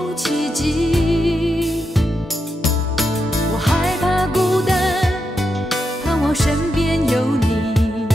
有奇迹，我害怕孤单，盼望身边有你。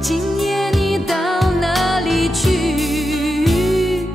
今夜你到哪里去？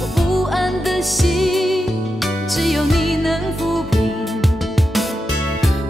我不安的心只有你能抚平。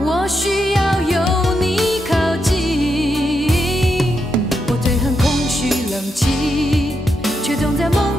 我需要有你靠近，我最恨空虚冷清，却总在梦。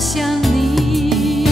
想你。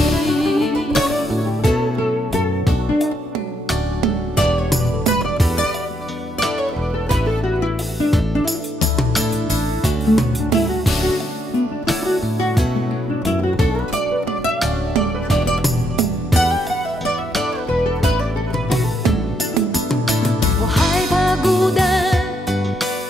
我害怕孤单，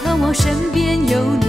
盼望身边有你。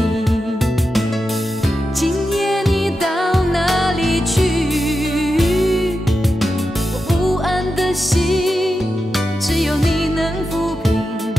心只有你能抚平。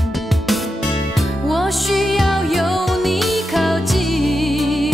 我需要有你靠近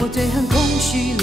我最恨空虚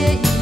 yeah, yeah.